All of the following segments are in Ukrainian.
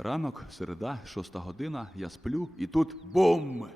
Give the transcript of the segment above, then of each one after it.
Ранок, середа, шоста година, я сплю, і тут бум!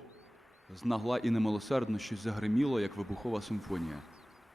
Знагла і немилосердно щось загриміло, як вибухова симфонія.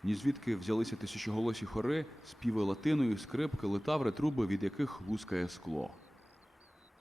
Ні звідки взялися тисячоголосі хори, співи латиною, скрипки, литаври, труби, від яких лускає скло.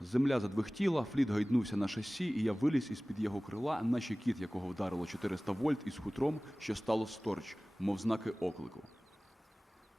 Земля задвихтіла, фліт гайднувся на шасі, і я виліз із-під його крила, наче кіт, якого вдарило 400 вольт із хутром, що стало сторч, мов знаки оклику.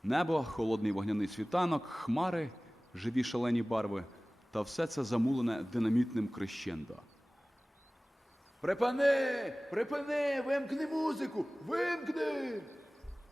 Небо, холодний вогняний світанок, хмари, живі шалені барви, та все це замулене динамітним крещендо. Припини! Припини! Вимкни музику! Вимкни!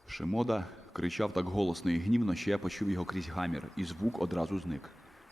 Шимода кричав так голосно і гнівно, що я почув його крізь гамір, і звук одразу зник.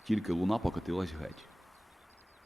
Тільки луна покотилась геть.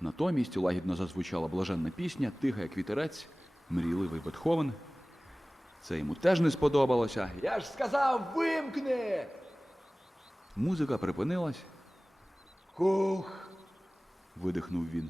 Натомість лагідно зазвучала блаженна пісня, тиха, як вітерець, мрійливий Бетховен. Це йому теж не сподобалося. Я ж сказав, вимкни! Музика припинилась, Хух! видихнув він.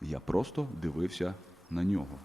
Я просто дивився на нього.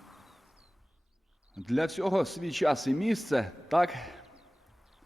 Для цього свій час і місце, так?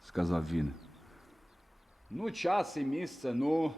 сказав він. Ну, час і місце, ну.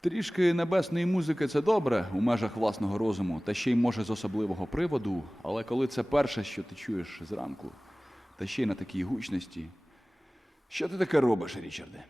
Трішки небесної музики це добре у межах власного розуму, та ще й може з особливого приводу, але коли це перше, що ти чуєш зранку, та ще й на такій гучності. Що ти таке робиш, Річарде?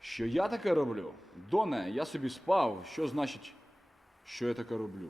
Що я таке роблю? Доне, я собі спав. Що значить, що я таке роблю?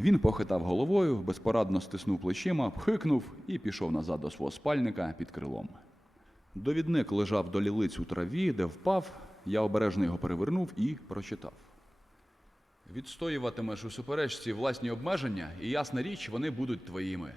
Він похитав головою, безпорадно стиснув плечима, пхикнув і пішов назад до свого спальника під крилом. Довідник лежав до лілиць у траві, де впав, я обережно його перевернув і прочитав. Відстоюватимеш у суперечці власні обмеження, і ясна річ, вони будуть твоїми.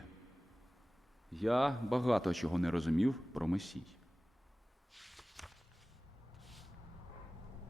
Я багато чого не розумів про Месій.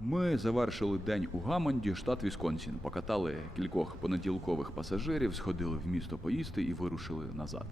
Ми завершили день у Гамонді, штат Вісконсін, покатали кількох понеділкових пасажирів, сходили в місто поїсти і вирушили назад.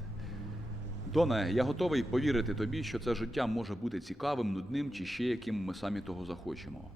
Доне, я готовий повірити тобі, що це життя може бути цікавим, нудним чи ще яким ми самі того захочемо.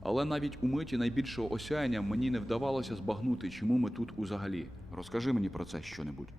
Але навіть у миті найбільшого осяяння мені не вдавалося збагнути, чому ми тут узагалі. Розкажи мені про це щонебудь.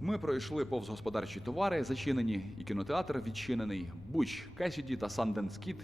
Ми пройшли повз господарчі товари, зачинені, і кінотеатр відчинений. Буч, Кесіді та Санденс Кіт.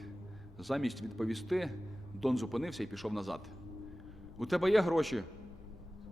Замість відповісти, Дон зупинився і пішов назад. У тебе є гроші?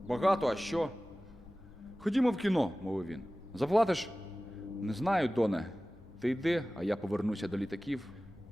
Багато, а що? Ходімо в кіно, мовив він. Заплатиш? Не знаю, Доне. Ти йди, а я повернуся до літаків.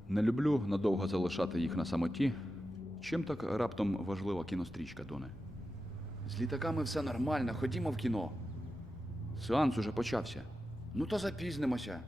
Не люблю надовго залишати їх на самоті. Чим так раптом важлива кінострічка, Доне? З літаками все нормально, ходімо в кіно. Сеанс уже почався. Ну то запізнимося.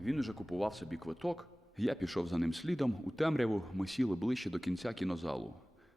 Він уже купував собі квиток. Я пішов за ним слідом. У темряву ми сіли ближче до кінця кінозалу.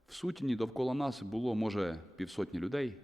В сутіні довкола нас було, може, півсотні людей.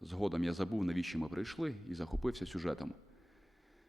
Згодом я забув, навіщо ми прийшли, і захопився сюжетом.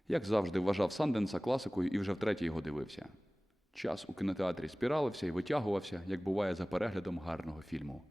Як завжди, вважав Санденса класикою і вже втретє його дивився. Час у кінотеатрі спіралився і витягувався, як буває за переглядом гарного фільму.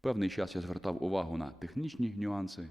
Певний час я звертав увагу на технічні нюанси,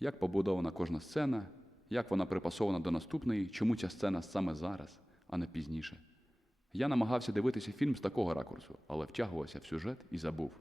як побудована кожна сцена, як вона припасована до наступної, чому ця сцена саме зараз, а не пізніше. Я намагався дивитися фільм з такого ракурсу, але втягувався в сюжет і забув.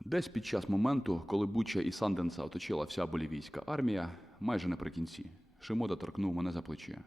Десь під час моменту, коли Буча і Санденса оточила вся болівійська армія, майже наприкінці, Шимода торкнув мене за плече.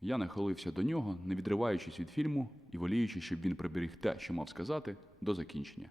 Я нахилився до нього, не відриваючись від фільму і воліючи, щоб він приберіг те, що мав сказати, до закінчення.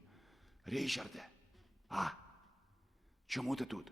Річарде! А! Чому ти тут?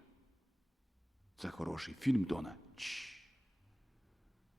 Це хороший фільм, Дона. Чш.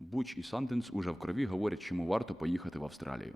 Буч і Санденс уже в крові говорять, чому варто поїхати в Австралію.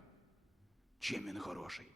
Чим він хороший?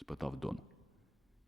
спитав Дон.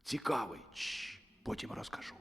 Цікавий. Чш, потім розкажу.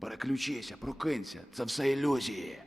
Переключися, прокинься, це все ілюзії.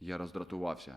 Я роздратувався.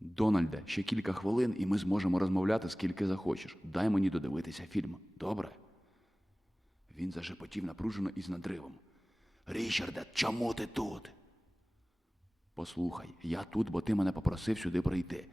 Дональде, ще кілька хвилин, і ми зможемо розмовляти скільки захочеш. Дай мені додивитися фільм. Добре? Він зашепотів напружено і з надривом. Річарде, чому ти тут? Послухай, я тут, бо ти мене попросив сюди прийти.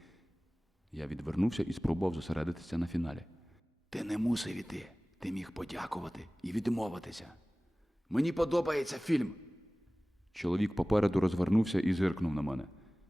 Я відвернувся і спробував зосередитися на фіналі. Ти не мусив іти. Ти міг подякувати і відмовитися. Мені подобається фільм. Чоловік попереду розвернувся і зиркнув на мене.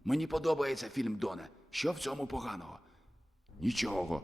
Мені подобається фільм Доне. Що в цьому поганого? Нічого.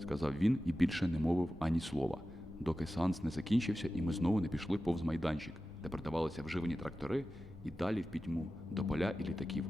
сказав він і більше не мовив ані слова, доки сеанс не закінчився, і ми знову не пішли повз майданчик, де продавалися вживані трактори, і далі в пітьму до поля і літаків.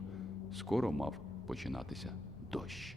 Скоро мав починатися дощ.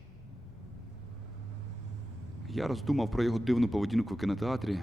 Я роздумав про його дивну поведінку в кінотеатрі.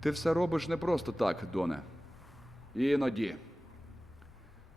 Ти все робиш не просто так, Доне. Іноді.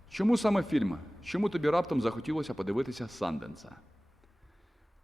Чому саме фільм? Чому тобі раптом захотілося подивитися Санденса?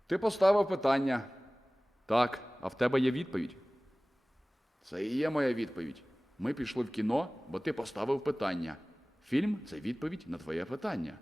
Ти поставив питання. Так, а в тебе є відповідь. Це і є моя відповідь. Ми пішли в кіно, бо ти поставив питання. Фільм це відповідь на твоє питання.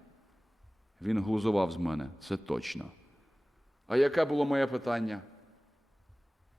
Він глузував з мене, це точно. А яке було моє питання?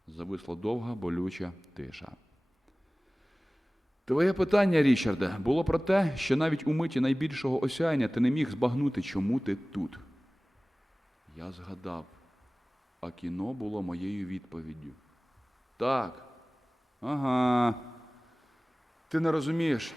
Зависла довга, болюча тиша. Твоє питання, Річарде, було про те, що навіть у миті найбільшого осяяння ти не міг збагнути, чому ти тут. Я згадав, а кіно було моєю відповіддю. Так. Ага. Ти не розумієш?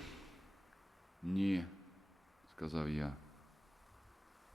Ні, сказав я.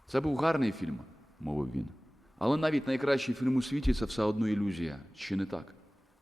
Це був гарний фільм, мовив він. Але навіть найкращий фільм у світі це все одно ілюзія, чи не так?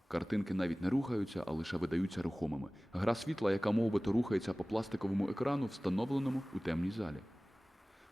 Картинки навіть не рухаються, а лише видаються рухомими. Гра світла, яка мов би то рухається по пластиковому екрану, встановленому у темній залі.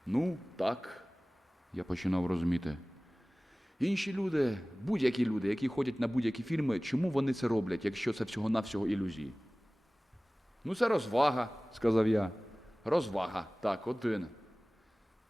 Ну, так, я починав розуміти. Інші люди, будь-які люди, які ходять на будь-які фільми, чому вони це роблять, якщо це всього-навсього ілюзії? Ну, це розвага, сказав я. Розвага, так, один.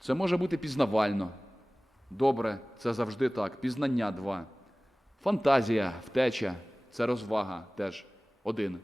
Це може бути пізнавально. Добре, це завжди так. Пізнання два. Фантазія, втеча це розвага теж один.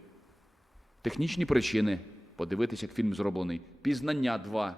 Технічні причини подивитися, як фільм зроблений. Пізнання два.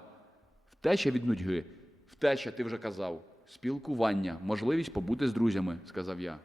Втеча від нудьги. Втеча, ти вже казав. Спілкування, можливість побути з друзями, сказав я.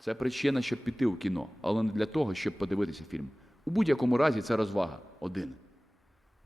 Це причина, щоб піти у кіно, але не для того, щоб подивитися фільм. У будь-якому разі це розвага один.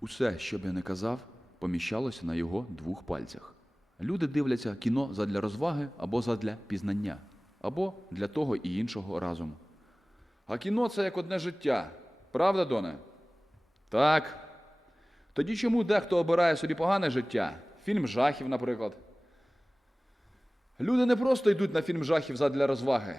Усе, що б я не казав, поміщалося на його двох пальцях. Люди дивляться кіно задля розваги або задля пізнання, або для того і іншого разом. А кіно це як одне життя. Правда, Доне? Так. Тоді чому дехто обирає собі погане життя? Фільм жахів, наприклад. Люди не просто йдуть на фільм жахів задля розваги.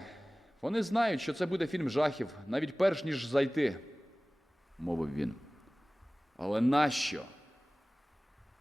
Вони знають, що це буде фільм жахів, навіть перш ніж зайти, мовив він. Але нащо?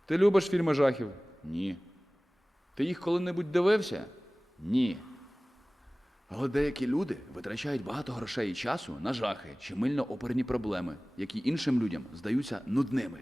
Ти любиш фільми жахів? Ні. Ти їх коли-небудь дивився? Ні. Але деякі люди витрачають багато грошей і часу на жахи чи мильно-оперні проблеми, які іншим людям здаються нудними.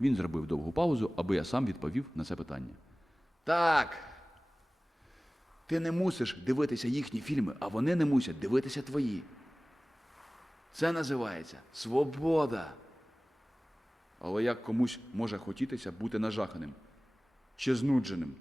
Він зробив довгу паузу, аби я сам відповів на це питання. Так. Ти не мусиш дивитися їхні фільми, а вони не мусять дивитися твої. Це називається свобода. Але як комусь може хотітися бути нажаханим чи знудженим?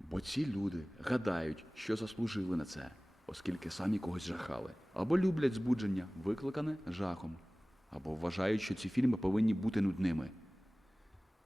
Бо ці люди гадають, що заслужили на це, оскільки самі когось жахали, або люблять збудження, викликане жахом, або вважають, що ці фільми повинні бути нудними.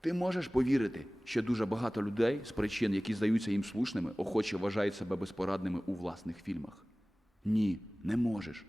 Ти можеш повірити, що дуже багато людей з причин, які здаються їм слушними, охоче вважають себе безпорадними у власних фільмах? Ні, не можеш.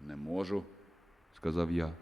Не можу, сказав я.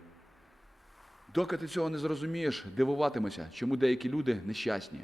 Доки ти цього не зрозумієш, дивуватимешся, чому деякі люди нещасні.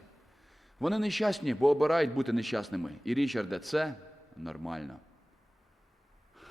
Вони нещасні, бо обирають бути нещасними. І Річарде, це нормально.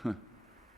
Хе.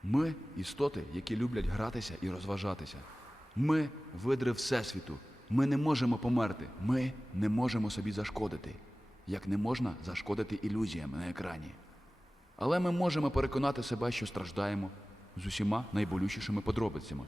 Ми істоти, які люблять гратися і розважатися. Ми видри Всесвіту. Ми не можемо померти. Ми не можемо собі зашкодити, як не можна зашкодити ілюзіям на екрані. Але ми можемо переконати себе, що страждаємо з усіма найболючішими подробицями.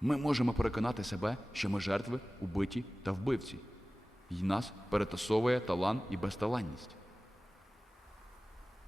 Ми можемо переконати себе, що ми жертви, убиті та вбивці, і нас перетасовує талант і безталанність.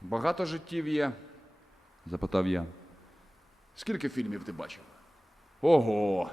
Багато життів є? запитав я. Скільки фільмів ти бачив? Ого.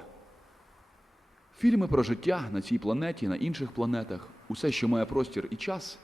Фільми про життя на цій планеті, на інших планетах, усе, що має простір і час,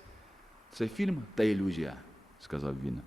це фільм та ілюзія, сказав він.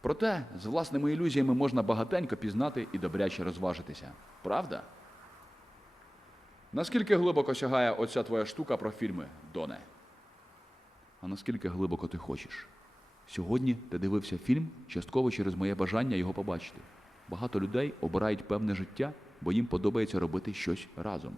Проте з власними ілюзіями можна багатенько пізнати і добряче розважитися. Правда? Наскільки глибоко сягає оця твоя штука про фільми, Доне? А наскільки глибоко ти хочеш? Сьогодні ти дивився фільм частково через моє бажання його побачити. Багато людей обирають певне життя, бо їм подобається робити щось разом.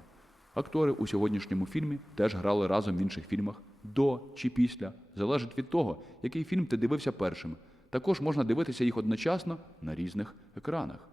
Актори у сьогоднішньому фільмі теж грали разом в інших фільмах до чи після. Залежить від того, який фільм ти дивився першим. Також можна дивитися їх одночасно на різних екранах.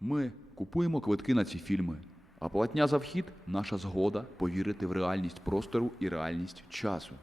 Ми купуємо квитки на ці фільми, А платня за вхід наша згода повірити в реальність простору і реальність часу.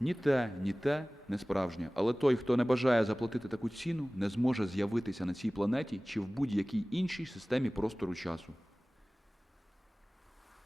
Ні те, ні те не справжнє, але той, хто не бажає заплатити таку ціну, не зможе з'явитися на цій планеті чи в будь-якій іншій системі простору часу.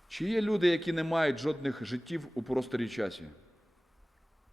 Чи є люди, які не мають жодних життів у просторі часі?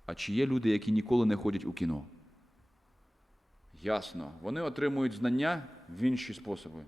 А чи є люди, які ніколи не ходять у кіно? Ясно, вони отримують знання в інші способи.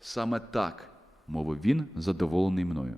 Саме так, мовив він, задоволений мною.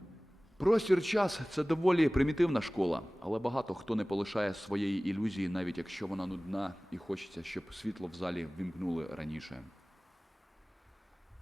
Простір час це доволі примітивна школа, але багато хто не полишає своєї ілюзії, навіть якщо вона нудна і хочеться, щоб світло в залі вімкнули раніше.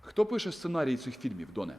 Хто пише сценарії цих фільмів, Доне?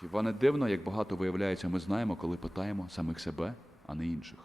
Хіба не дивно, як багато виявляється, ми знаємо, коли питаємо самих себе, а не інших.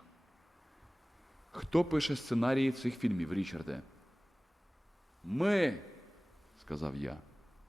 Хто пише сценарії цих фільмів, Річарде? Ми, сказав я.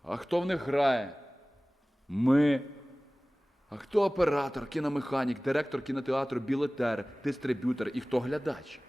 А хто в них грає? Ми. А хто оператор, кіномеханік, директор кінотеатру, білетер, дистриб'ютор і хто глядач?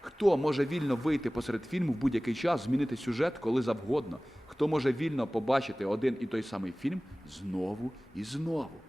Хто може вільно вийти посеред фільму в будь-який час, змінити сюжет коли завгодно? Хто може вільно побачити один і той самий фільм знову і знову?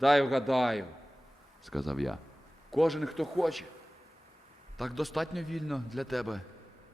Дай вгадаю, сказав я. Кожен, хто хоче. Так достатньо вільно для тебе?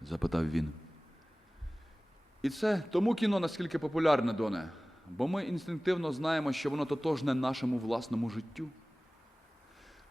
запитав він. І це тому кіно наскільки популярне, Доне, бо ми інстинктивно знаємо, що воно тотожне нашому власному життю.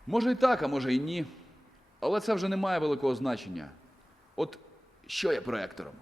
Може і так, а може і ні. Але це вже не має великого значення. От що є проектором?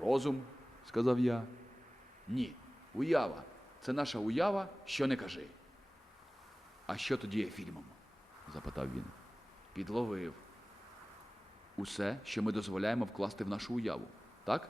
Розум, сказав я. Ні, уява. Це наша уява, що не кажи. А що тоді є фільмом? запитав він. Підловив. Усе, що ми дозволяємо вкласти в нашу уяву, так?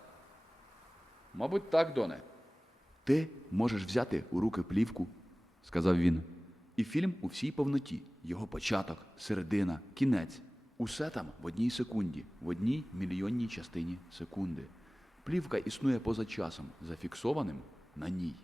Мабуть, так, Доне. Ти можеш взяти у руки плівку, сказав він. І фільм у всій повноті, його початок, середина, кінець. Усе там в одній секунді, в одній мільйонній частині секунди. Плівка існує поза часом, зафіксованим на ній.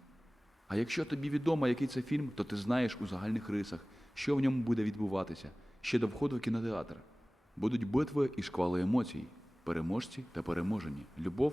А якщо тобі відомо, який це фільм, то ти знаєш у загальних рисах, що в ньому буде відбуватися ще до входу в кінотеатр. Будуть битви і шквали емоцій, переможці та переможені, любов,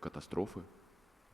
катастрофи.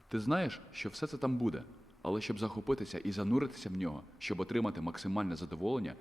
Ти знаєш, що все це там буде, але щоб захопитися і зануритися в нього, щоб отримати максимальне задоволення,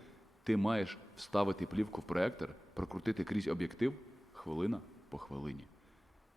ти маєш вставити плівку в проектор, прокрутити крізь об'єктив хвилина по хвилині.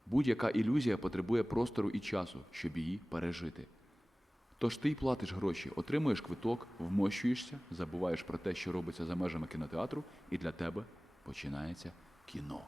Будь-яка ілюзія потребує простору і часу, щоб її пережити. Тож ти й платиш гроші, отримуєш квиток, вмощуєшся, забуваєш про те, що робиться за межами кінотеатру, і для тебе починається кіно.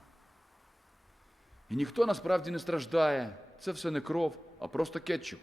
І ніхто насправді не страждає. Це все не кров, а просто кетчуп.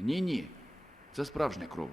Ні, ні. Це справжня кров,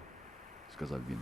сказав він.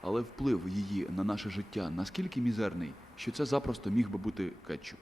Але вплив її на наше життя наскільки мізерний, що це запросто міг би бути кетчуп.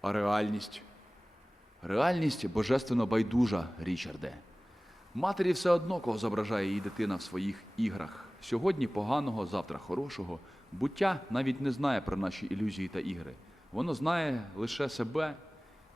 А реальність? Реальність божественно байдужа, Річарде. Матері все одно, кого зображає її дитина в своїх іграх. Сьогодні поганого, завтра хорошого. Буття навіть не знає про наші ілюзії та ігри. Воно знає лише себе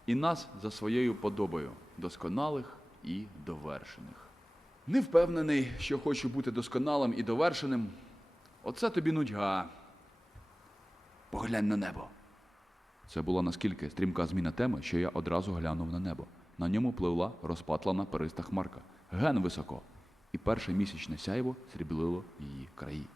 і нас за своєю подобою, досконалих і довершених. Не впевнений, що хочу бути досконалим і довершеним. Оце тобі нудьга. Поглянь на небо. Це була наскільки стрімка зміна теми, що я одразу глянув на небо. На ньому пливла розпатлана периста хмарка. Ген високо. І перше місячне сяйво сріблило її краї.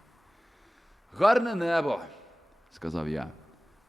Гарне небо, сказав я.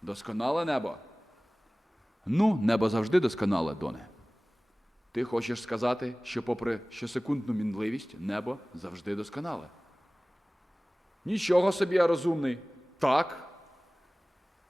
Досконале небо. Ну, небо завжди досконале, Доне. Ти хочеш сказати, що, попри щосекундну мінливість, небо завжди досконале. Нічого собі я розумний. Так.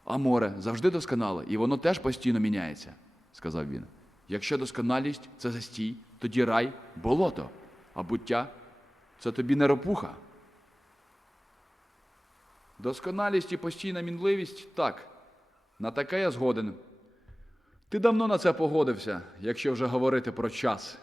А море завжди досконале, і воно теж постійно міняється, сказав він. Якщо досконалість це застій, тоді рай болото, а буття це тобі не ропуха. Досконалість і постійна мінливість так. На таке я згоден. Ти давно на це погодився, якщо вже говорити про час.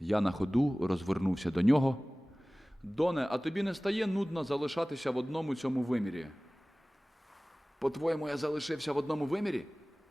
Я на ходу розвернувся до нього. Доне, а тобі не стає нудно залишатися в одному цьому вимірі? По-твоєму, я залишився в одному вимірі?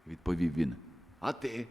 відповів він. А ти?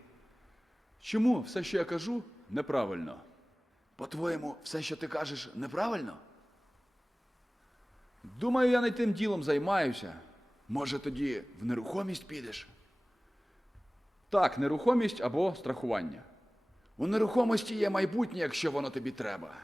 Чому все, що я кажу, неправильно? По-твоєму, все, що ти кажеш, неправильно? Думаю, я не тим ділом займаюся. Може, тоді в нерухомість підеш? Так, нерухомість або страхування. У нерухомості є майбутнє, якщо воно тобі треба.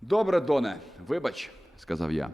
Добре, Доне, вибач, сказав я.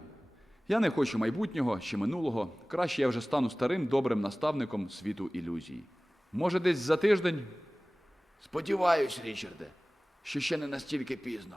Я не хочу майбутнього чи минулого. Краще я вже стану старим добрим наставником світу ілюзій. Може, десь за тиждень Сподіваюсь, Річарде, що ще не настільки пізно.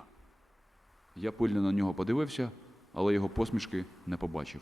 Я пильно на нього подивився, але його посмішки не побачив.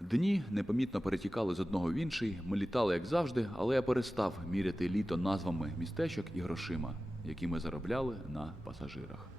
Дні непомітно перетікали з одного в інший, ми літали, як завжди, але я перестав міряти літо назвами містечок і грошима, які ми заробляли на пасажирах.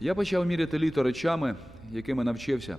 Я почав міряти літо речами, якими навчився,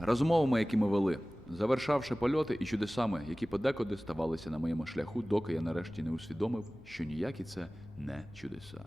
розмовами, які ми вели, завершавши польоти і чудесами, які подекуди ставалися на моєму шляху, доки я нарешті не усвідомив, що ніякі це не чудеса.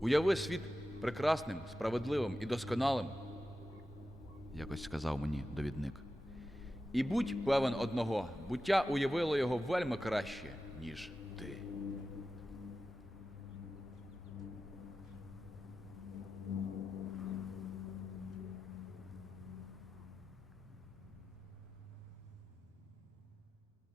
Уяви світ прекрасним, справедливим і досконалим, якось сказав мені довідник. І будь певен одного, буття уявило його вельми краще, ніж